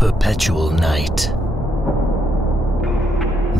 perpetual night.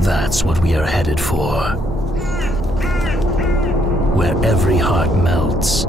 That's what we are headed for. Where every heart melts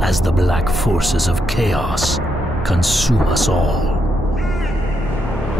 as the black forces of chaos consume us all.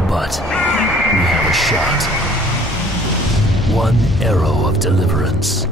But we have a shot. One arrow of deliverance.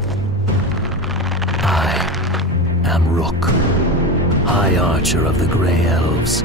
I am Rook, High Archer of the Grey Elves.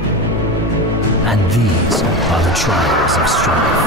And these are the trials of strife.